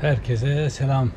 Herkese selam.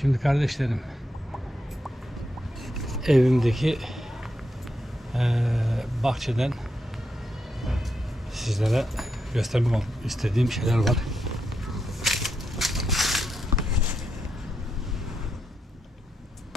Şimdi kardeşlerim evimdeki eee, bahçeden sizlere göstermek istediğim şeyler var.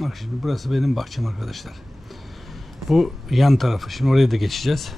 Bak şimdi burası benim bahçem arkadaşlar. Bu yan tarafı. Şimdi oraya da geçeceğiz.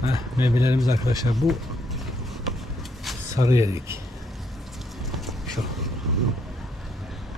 Heh, meyvelerimiz arkadaşlar bu sarı erik. Şu.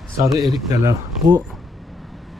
Sarı erik derler. Bu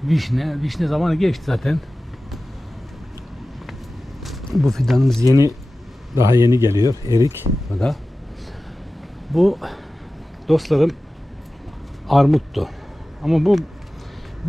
vişne. Vişne zamanı geçti zaten. Bu fidanımız yeni daha yeni geliyor. Erik bu da. Bu dostlarım armuttu. Ama bu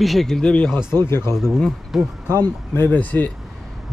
bir şekilde bir hastalık yakaladı bunu. Bu tam meyvesi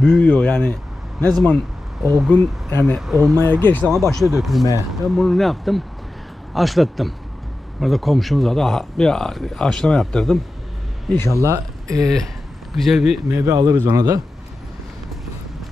büyüyor yani ne zaman olgun yani olmaya geçti ama başlıyor dökülmeye. Ben bunu ne yaptım? Aşlattım. Burada komşumuz. Daha bir aşlama yaptırdım. İnşallah e, güzel bir meyve alırız ona da.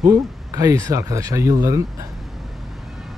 Bu kayısı arkadaşlar. Yılların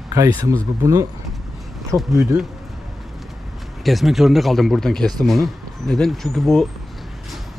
kayısımız bu. Bunu çok büyüdü. Kesmek zorunda kaldım. Buradan kestim onu. Neden? Çünkü bu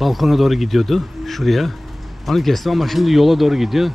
balkona doğru gidiyordu. Şuraya. Onu kestim ama şimdi yola doğru gidiyor.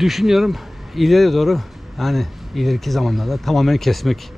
Düşünüyorum ileri doğru yani ileriki zamanlarda tamamen kesmek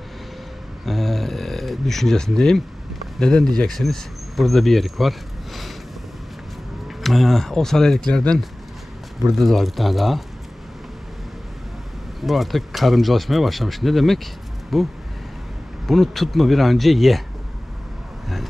eee düşüncesindeyim. Neden diyeceksiniz? Burada bir erik var. Eee, o sarı eriklerden burada da var bir tane daha. Bu artık karımcılaşmaya başlamış. Ne demek? Bu bunu tutma bir an önce ye. Yani.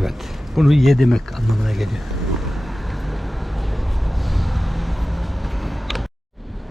Evet. Bunu ye demek anlamına geliyor.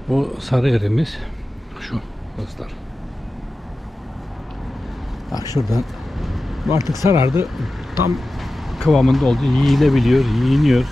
Bu sarı erimiz şu dostlar. Bak şuradan bu artık sarardı. Tam kıvamında oldu. Yiyilebiliyor, yiyiniyor.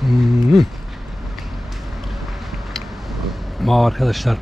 Hmm. Aa, arkadaşlar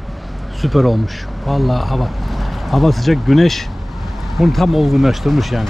süper olmuş. Vallahi hava hava sıcak güneş bunu tam olgunlaştırmış yani.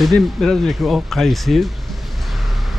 Dedim biraz önceki o kayısıyı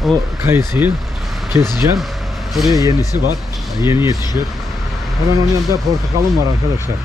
o kayısıyı keseceğim. Buraya yenisi var. Yani yeni yetişiyor. Hemen onun yanında portakalım var arkadaşlar.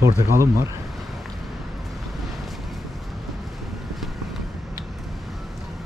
Portakalım var.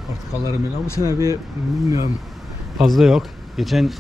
Portakallarım yine. Bu sene bir bilmiyorum fazla yok. Geçen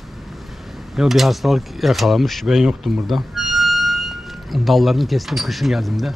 yıl bir hastalık yakalamış. Ben yoktum burada. Dallarını kestim kışın geldiğimde.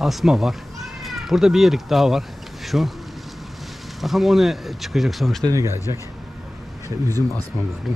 Asma var. Burada bir erik daha var. Şu. Bakalım o ne çıkacak sonuçta ne gelecek. İşte üzüm asmamız bu.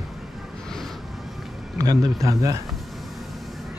Yanında bir tane de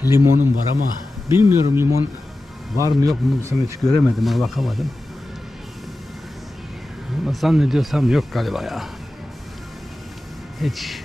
limonum var ama bilmiyorum limon var mı yok mu bu hiç göremedim ama bakamadım. Ama zannediyorsam yok galiba ya. Hiç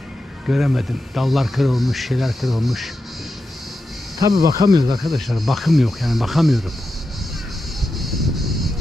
göremedim. Dallar kırılmış, şeyler kırılmış. Tabi bakamıyoruz arkadaşlar. Bakım yok yani bakamıyorum.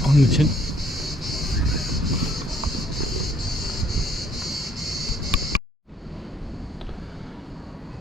Onun için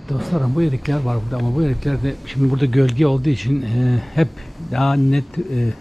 Dostlarım bu erikler var burada ama bu erikler de şimdi burada gölge olduğu için e, hep daha net e,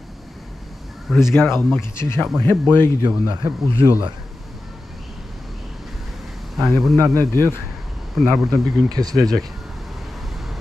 rüzgar almak için şey yapmak hep boya gidiyor bunlar. Hep uzuyorlar. Yani bunlar ne diyor? Bunlar buradan bir gün kesilecek.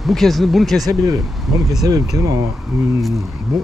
Bu kesin bunu kesebilirim. Bunu kesebilirim kendim ama hmm, bu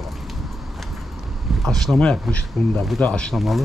aşlama yapmış bunda. Bu da aşlamalı.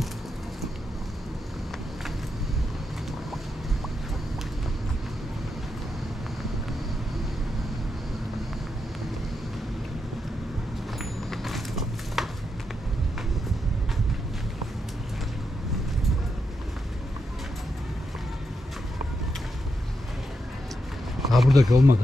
Ha buradaki olmadı.